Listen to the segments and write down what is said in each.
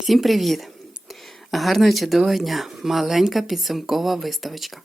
Всім привіт! Гарного чудового дня! Маленька підсумкова виставочка.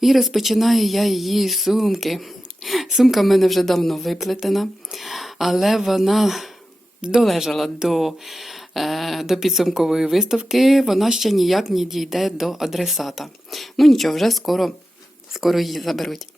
І розпочинаю я її з сумки. Сумка в мене вже давно виплетена, але вона долежала до, е, до підсумкової виставки, вона ще ніяк не дійде до адресата. Ну нічого, вже скоро, скоро її заберуть.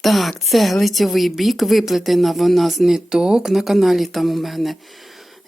Так, це лицьовий бік, виплетена вона з ниток. На каналі там у мене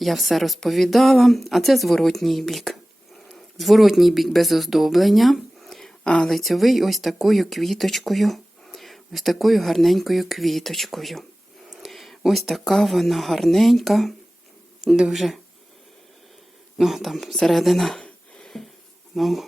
я все розповідала. А це зворотній бік. Зворотній бік без оздоблення, а лицьовий ось такою квіточкою, ось такою гарненькою квіточкою. Ось така вона гарненька, дуже. Ну, там середина. Ну,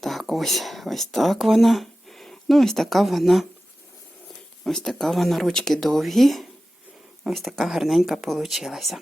так, ось, ось так вона. Ну, ось така вона. Ось така вона ручки довгі. Ось така гарненька получилася.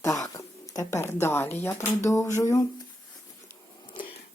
Так, тепер далі я продовжую.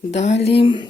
Далі,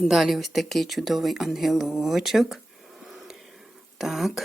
далі ось такий чудовий ангелочок. Так.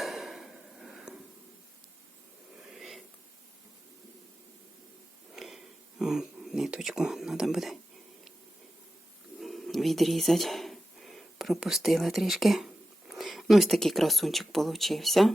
О, ниточку треба буде відрізати. Пропустила трішки. Ну, ось такий красунчик получився.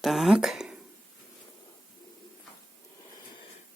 Так.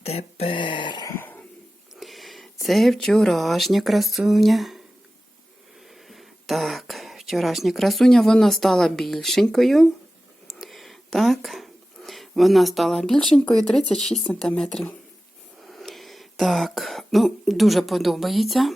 Тепер це вчорашня красуня. Так, вчорашня красуня, вона стала більшенькою. Так, вона стала більшенькою 36 см. Так, ну, дуже подобається.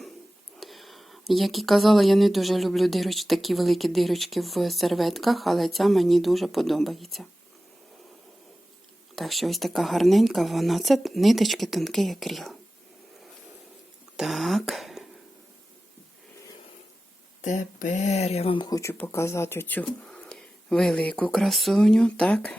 Як і казала, я не дуже люблю дирочки, такі великі дирочки в серветках, але ця мені дуже подобається. Так що ось така гарненька вона. Це ниточки тонкий акріл. Так. Тепер я вам хочу показати оцю велику красуню, так.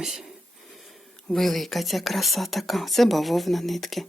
Ось. Велика ця краса така. Це бавовна нитки.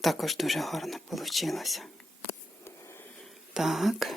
Також дуже гарно вийшло. Так.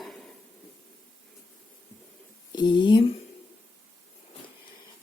І.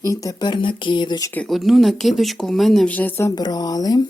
І тепер накидочки. Одну накидочку в мене вже забрали.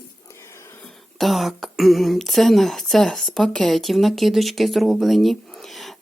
Так, це, це з пакетів накидочки зроблені.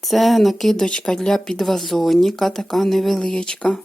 Це накидочка для підвазонника, така невеличка.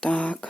Так.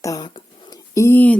Так. І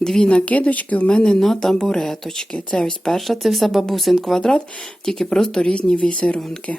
дві накидочки в мене на табуреточки. Це ось перша, це все бабусин квадрат, тільки просто різні візерунки.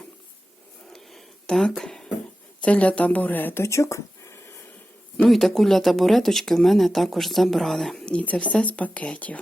Так, це для табуреточок. Ну і таку для табуреточки в мене також забрали. І це все з пакетів.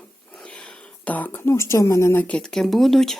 Так, ну ще в мене накидки будуть.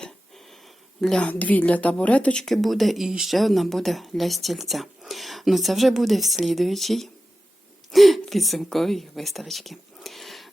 Для, Дві для табуреточки буде і ще одна буде для стільця. Ну, це вже буде в слідуючій підсумковій виставочці.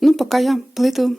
Ну, поки я плиту.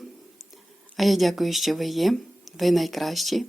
А я дякую, що ви є. Ви найкращі.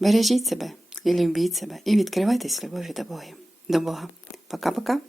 Бережіть себе і любіть себе, і відкривайтесь любові до Бога. До Бога. Пока-пока.